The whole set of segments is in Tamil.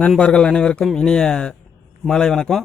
நண்பர்கள் அனைவருக்கும் இனிய மாலை வணக்கம்.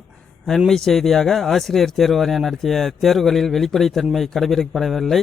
அண்மை செய்தியாக ஆசிரியர் தேர்வு வாரியம் நடத்திய தேர்வுகளில் வெளிப்படைத்தன்மை கடைபிடிக்கப்படவில்லை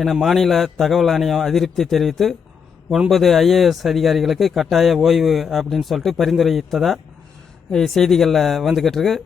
என மாநில தகவல் ஆணையம் அதிருப்தி தெரிவித்து ஒன்பது ஐஏஎஸ் அதிகாரிகளுக்கு கட்டாய ஓய்வு அப்படின்னு சொல்லிட்டு பரிந்துரைத்ததாக செய்திகளில் வந்துக்கிட்டு இருக்கு.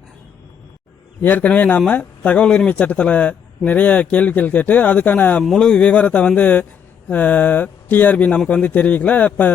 ஏற்கனவே நாம் தகவல் உரிமை சட்டத்தில் நிறைய கேள்விகள் கேட்டு அதுக்கான முழு விவரத்தை வந்து டிஆர்பி நமக்கு வந்து தெரிவிக்கல. இப்போ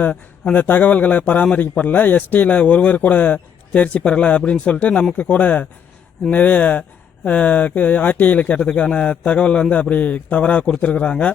அந்த தகவல்களை பராமரிக்கப்படல. எஸ்டியில் ஒருவர் கூட தேர்ச்சி பெறலை அப்படின்னு சொல்லிட்டு நமக்கு கூட நிறைய ஆர்டிஐயில் கேட்டதுக்கான தகவல் வந்து அப்படி தவறாக கொடுத்துருக்குறாங்க.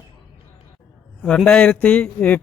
ரெண்டாயிரத்தி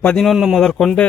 பதினொன்று முதற்கொண்டு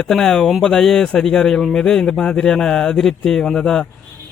எத்தனை ஒன்பது ஐஏஎஸ் அதிகாரிகள் மீது இந்த மாதிரியான அதிருப்தி வந்ததாக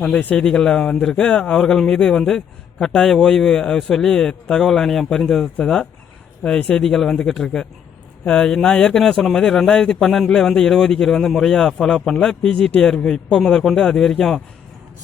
வந்து செய்திகளில் வந்திருக்கு. அவர்கள் மீது வந்து கட்டாய ஓய்வு சொல்லி தகவல் ஆணையம் பரிந்துரைத்ததாக செய்திகள் வந்துக்கிட்டு இருக்கு நான் ஏற்கனவே சொன்ன மாதிரி ரெண்டாயிரத்தி பன்னெண்டில் வந்து இடஒதுக்கீடு வந்து முறையாக ஃபாலோ பண்ணல. பிஜிடிஆர் இப்போ முதற்கொண்டு அது வரைக்கும்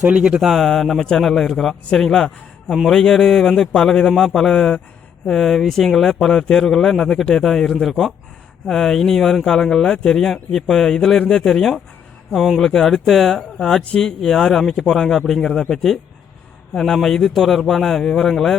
சொல்லிக்கிட்டு தான் நம்ம சேனலில் இருக்கிறோம். சரிங்களா? முறைகேடு வந்து பல விதமாக பல விஷயங்களில் பல தேர்வுகளில் நடந்துக்கிட்டே தான் இருந்திருக்கும். இனி வரும் காலங்களில் தெரியும். இப்போ இதிலிருந்தே தெரியும் உங்களுக்கு அடுத்த ஆட்சி யார் அமைக்க போகிறாங்க அப்படிங்கிறத பற்றி நம்ம இது தொடர்பான விவரங்களை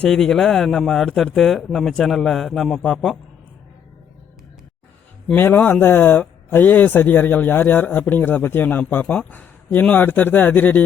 செய்திகளை நம்ம அடுத்தடுத்து நம்ம சேனலில் நம்ம பார்ப்போம். மேலும் அந்த ஐஏஎஸ் அதிகாரிகள் யார் யார் அப்படிங்கிறத பற்றியும் நாம் பார்ப்போம். இன்னும் அடுத்தடுத்த அதிரடி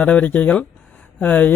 நடவடிக்கைகள்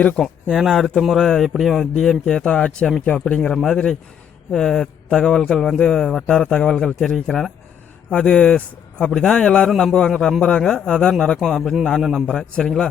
இருக்கும். ஏன்னா அடுத்த முறை எப்படியும் டிஎம்கே தான் ஆட்சி அமைக்கும் அப்படிங்கிற மாதிரி தகவல்கள் வந்து வட்டார தகவல்கள் தெரிவிக்கிறாங்க. அது அப்படி தான் எல்லோரும் நம்புவாங்க நம்புகிறாங்க அதான் நடக்கும் அப்படின்னு நானும் நம்புகிறேன் சரிங்களா?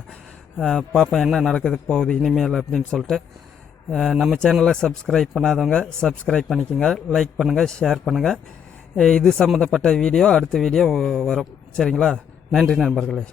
பார்ப்போம் என்ன நடக்குது போகுது இனிமேல் அப்படின்னு சொல்லிட்டு. நம்ம சேனலை சப்ஸ்கிரைப் பண்ணாதவங்க சப்ஸ்கிரைப் பண்ணிக்கோங்க லைக் பண்ணுங்கள் ஷேர் பண்ணுங்கள் இது சம்மந்தப்பட்ட வீடியோ அடுத்த வீடியோ வரும். சரிங்களா? நன்றி நண்பர்களே.